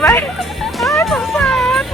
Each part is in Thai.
ไหมสงสาร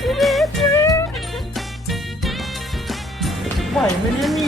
ชีวิตชีวิตไหวไม่ได้มี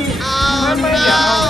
ไม่ไม่เดี๋ยวเอา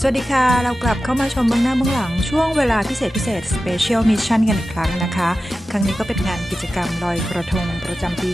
สวัสดีค่ะ เรากลับเข้ามาชมเบื้องหน้าเบื้องหลัง ช่วงเวลาพิเศษพิเศษ Special Mission กันอีกครั้งนะคะ ครั้งนี้ก็เป็นงานกิจกรรมลอยกระทงประจำปี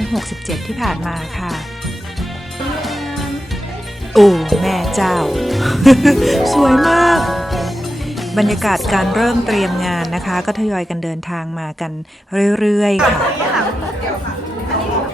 2567 ที่ผ่านมาค่ะ โอ้ แม่เจ้า สวยมาก บรรยากาศการเริ่มเตรียมงานนะคะ ก็ทยอยกันเดินทางมากันเรื่อยๆค่ะ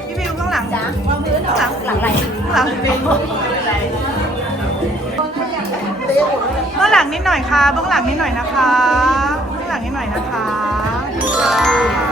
พี่วิวข้างหลังจ้าข้างหลังหลังไหลหลังเบื้องหลังนิดหน่อยค่ะเบื้องหลังนิดหน่อยนะคะเบื้องหลังนิดหน่อยนะคะ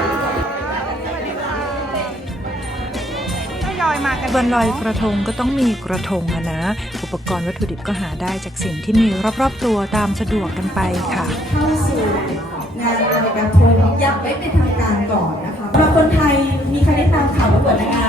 อยมากันวันลอยกระทงก็ต้องมีกระทงอะนะ อุปกรณ์วัตถุดิบก็หาได้จากสิ่งที่มีรอบๆตัวตามสะดวกกันไปค่ะเข้าสู่งานลอยกระทงยังไม่เป็นทางการก่อนนะคะสำหรับคนไทยมีใครได้ตามข่าวประกวดนางงา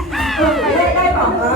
มไหมคะเออได้ได้บอกว่า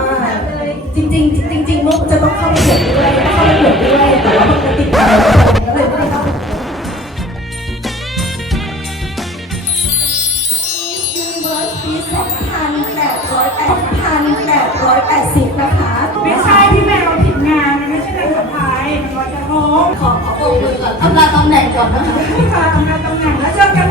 จริงๆจริงๆมุกจะต้องเข้าไปประกวดด้วยเข้าไปประกวด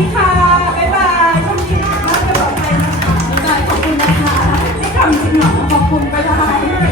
ดีค่ะ บ๊ายบายโชคดีมากจะปลอดภัยนะคะบ๊ายบายขอบคุณนะคะไม่ทำจริงหรอขอบคุณก็ได้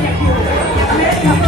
อยากอยู่อยากเล่นอยาก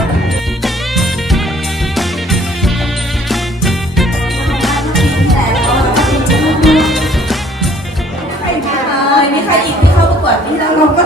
มีใครอีกที่เข้าประกวดนี่แล้วเราก็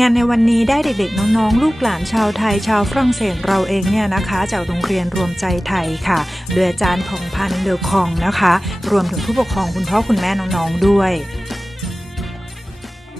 งานในวันนี้ได้เด็กๆน้องๆ ลูกหลานชาวไทยชาวฝรั่งเศสเราเองเนี่ยนะคะ จากโรงเรียนรวมใจไทยค่ะโดยอาจารย์พงพันธ์เดอคองนะคะ รวมถึงผู้ปกครองคุณพ่อคุณแม่น้องๆด้วย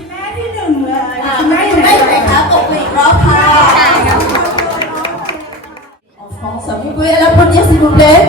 แม่ที่หนึ่งเลยแม่อยู่ไหนคะตกไปอีกรอบค่ะ En France, vous pouvez l'applaudir s'il vous plaît.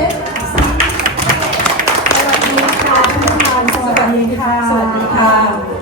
สวัสดีค่ะ สวัสดีค่ะ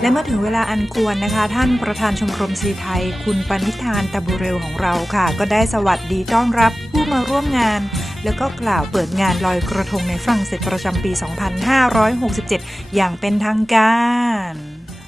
และเมื่อถึงเวลาอันควรนะคะ ท่านประธานชมรมสีไทย คุณปณิธานตะบุเรวของเราค่ะ ก็ได้สวัสดีต้อนรับผู้มาร่วมงาน แล้วก็กล่าวเปิดงานลอยกระทงในฝรั่งเศสประจำปี 2567 อย่างเป็นทางการ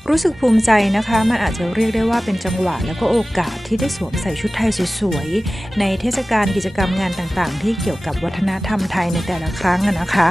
รู้สึกภูมิใจนะคะ มันอาจจะเรียกได้ว่าเป็นจังหวะแล้วก็โอกาสที่ได้สวมใส่ชุดไทยสวยๆ ในเทศกาลกิจกรรมงานต่างๆ ที่เกี่ยวกับวัฒนธรรมไทยในแต่ละครั้งนะคะ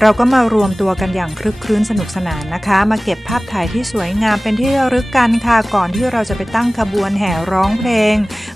เราก็มารวมตัวกันอย่างคลึกครื้นสนุกสนานนะคะ มาเก็บภาพถ่ายที่สวยงามเป็นที่ระลึกกันค่ะ ก่อนที่เราจะไปตั้งขบวนแห่ร้องเพลง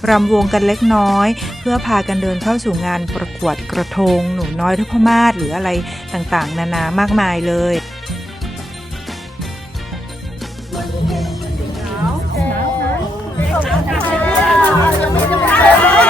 รำวงกันเล็กน้อย เพื่อพากันเดินเข้าสู่งานประกวดกระทง หนูน้อยทุพมาศหรืออะไรต่างๆ นานามากมายเลย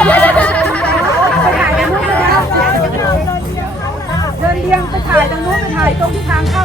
เถ่ายตรงนู้นไปถ่ายตรงที่ทางเข้า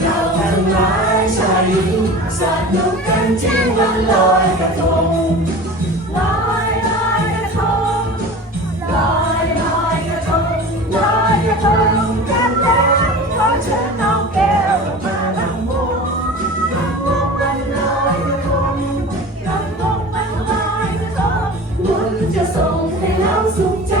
เร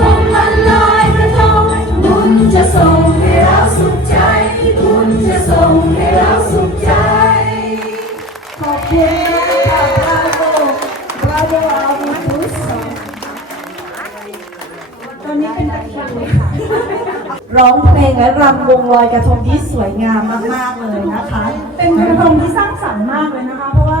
และรำวงลอยกระทงที่สวยงามมากๆเลยนะคะ เป็นกระทงที่สร้างสรรค์มากเลยนะคะ เพราะว่า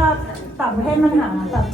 ต่างประเทศมันหาแบบ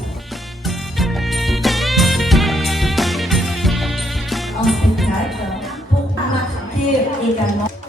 En spectacle pour marquer également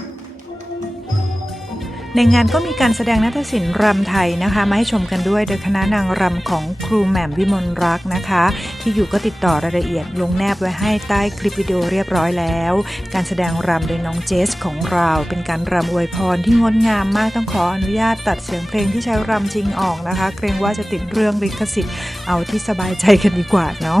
ในงานก็มีการแสดงนาฏศิลป์รำไทยนะคะมาให้ชมกันด้วยโดยคณะนางรำของครูแหม่มวิมลรักนะคะ ที่อยู่ก็ติดต่อรายละเอียดลงแนบไว้ให้ใต้คลิปวิดีโอเรียบร้อยแล้ว การแสดงรำโดยน้องเจสของเราเป็นการรำอวยพรที่งดงามมากต้องขออนุญาตตัดเสียงเพลงที่ใช้รำจริงออกนะคะ เกรงว่าจะติดเรื่องลิขสิทธิ์เอาที่สบายใจกันดีกว่าเนาะ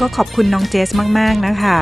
ก็ขอบคุณน้องเจสมาก ๆ นะคะ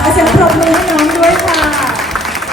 ขอเสียงปรบมือให้น้องด้วยค่ะ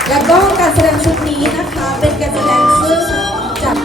แล้วก็การแสดงชุดนี้นะคะเป็นการแสดงซึ่งจาก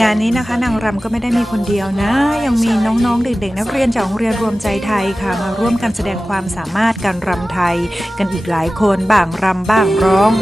งานนี้นะคะนางรำก็ไม่ได้มีคนเดียวนะ ยังมีน้องๆเด็กๆนักเรียนจากโรงเรียนรวมใจไทยค่ะ มาร่วมกันแสดงความสามารถการรำไทย กันอีกหลายคนบ้างรำบ้างร้อง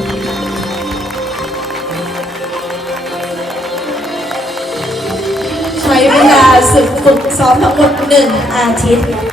ใช้เวลาฝึกฝึกซ้อมทั้งหมดหนึ่งอาทิตย์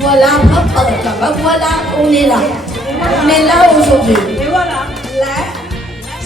Voilà, hop, hop, hop, voilà, on est là. On est là aujourd'hui. และ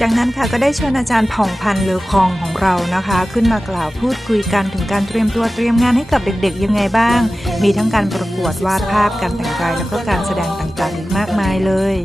จากนั้นค่ะก็ได้เชิญอาจารย์ผ่องพันธ์เลอคองของเรานะคะ ขึ้นมากล่าวพูดคุยกันถึงการเตรียมตัวเตรียมงานให้กับเด็กๆ ยังไงบ้าง มีทั้งการประกวดวาดภาพการแต่งกายแล้วก็การแสดงต่างๆอีกมากมายเลย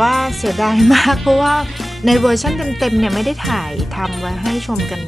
ว่าเสียดายมาก เพราะว่าในเวอร์ชันเต็มๆเนี่ยไม่ได้ถ่ายทำไว้ให้ชมกัน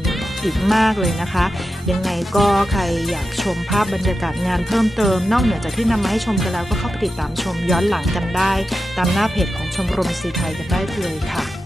อีกมากเลยนะคะ ยังไงก็ใครอยากชมภาพบรรยากาศงานเพิ่มเติม นอกเหนือจากที่นำมาให้ชมกันแล้วก็เข้าไปติดตามชมย้อนหลังกันได้ ตามหน้าเพจของชมรมสีไทยกันได้เลยค่ะ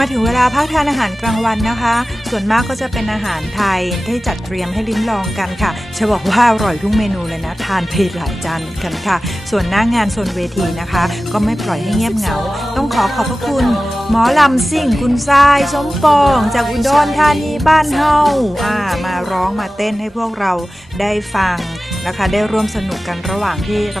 มาถึงเวลาพักทานอาหารกลางวันนะคะ ส่วนมากก็จะเป็นอาหารไทยที่จัดเตรียมให้ลิ้มลองกันค่ะ จะบอกว่าอร่อยทุกเมนูเลยนะ ทานเพลหลายจานเหมือนกันค่ะ ส่วนหน้างานโซนเวทีนะคะ ก็ไม่ปล่อยให้เงียบเหงา ต้องขอขอบพระคุณ หมอลำซิ่ง คุณทรายสมปอง จากอุดรธานีบ้านเฮาอ่ามาร้องมาเต้นให้พวกเราได้ฟังนะคะได้ร่วมสนุกกันระหว่างที่รั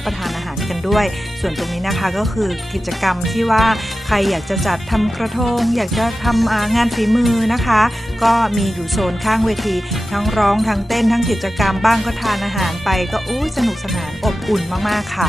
บประทานอาหารกันด้วย ส่วนตรงนี้นะคะก็คือกิจกรรมที่ว่า ครอยากจะจัดทำกระทง อยากจะทำงานฝีมือนะคะ ก็มีอยู่โซนข้างเวที ทั้งร้องทั้งเต้นทั้งกิจกรรมบ้างก็ทานอาหารไป ก็อู้สนุกสนานอบอุ่นมากๆค่ะ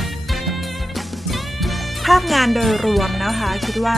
ภาพงานโดยรวมนะคะ คิดว่า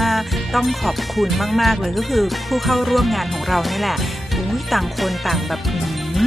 ต้องขอบคุณมาก ๆ เลยก็คือผู้เข้าร่วมงานของเรานี่แหละอุ้ยต่างคนต่างแบบหื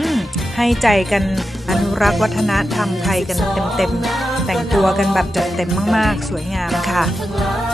อให้ใจกันอนุรักษ์วัฒนธรรมไทยกันเต็ม ๆ แต่งตัวกันแบบจัดเต็มมาก ๆ สวยงามค่ะ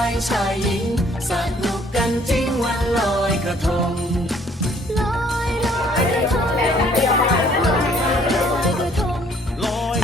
ายชายหญิงสนุกกันจริงวันลอยกระทง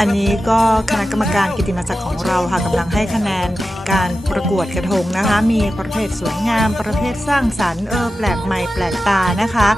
อันนี้ก็คณะกรรมการกิตติมศักดิ์ของเราค่ะกำลังให้คะแนนการประกวดกระทงนะคะ มีประเภทสวยงาม ประเภทสร้างสรรค์เออแปลกใหม่แปลกตานะคะ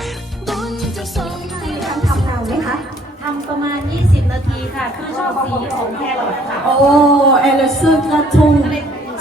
ทำนานไหมคะทำประมาณ 20 นาทีค่ะ คือชอบสีของแครอทค่ะ Oh,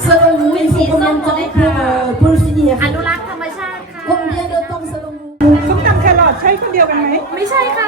สโลงวิสีกำลังจะได้คือพุรสินีอนุรักษ์ธรรมชาติค่ะ กงเดียเดอตรงสโลงส้มตำแครอทใช่คนเดียวกันไหมไม่ใช่ค่ะ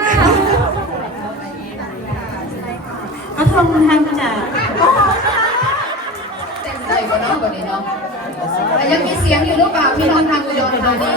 ก็ทงทางจ่าเต็มใจกว่าน้องกว่านี้น้องแต่ยังมีเสียงอยู่หรือเปล่าพี่น้องทางอุดรธานี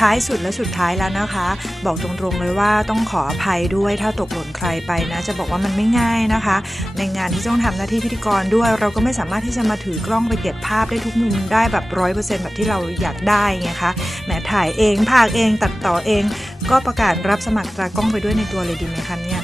ท้ายสุดและสุดท้ายแล้วนะคะ บอกตรงๆเลยว่าต้องขออภัยด้วยถ้าตกหล่นใครไปนะ จะบอกว่ามันไม่ง่ายนะคะ ในงานที่ต้องทำหน้าที่พิธีกรด้วย เราก็ไม่สามารถที่จะมาถือกล้องไปเก็บภาพได้ทุกมุมได้แบบร้อยเปอร์เซ็นต์แบบที่เราอยากได้ไงคะแหมถ่ายเองภาคเองตัดต่อเอง ก็ประกาศรับสมัครตากล้องไปด้วยในตัวเลยดีไหมคะเนี่ย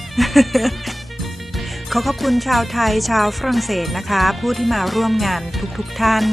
อขอบคุณชาวไทยชาวฝรั่งเศสนะคะ ผู้ที่มาร่วมงานทุกๆทท่าน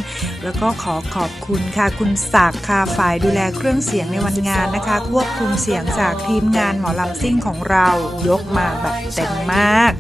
แล้วก็ขอขอบคุณค่ะคุณศักดิ์ค่ะฝ่ายดูแลเครื่องเสียงในวันงานนะคะ ควบคุมเสียงจากทีมงานหมอลำซิ่งของเรายกมาแบบเต็มมาก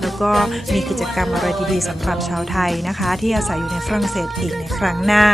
แล้วก็มีกิจกรรมอะไรดีๆสำหรับชาวไทยนะคะ ที่อาศัยอยู่ในฝรั่งเศสอีกในครั้งหน้า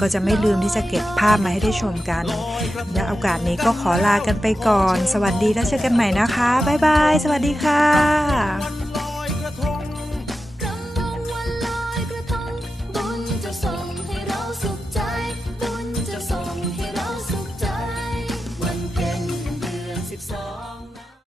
ก็จะไม่ลืมที่จะเก็บภาพมาให้ได้ชมกันและโอกาสนี้ก็ขอลากันไปก่อน สวัสดีแล้วเจอกันใหม่นะคะบ๊ายบายสวัสดีค่ะ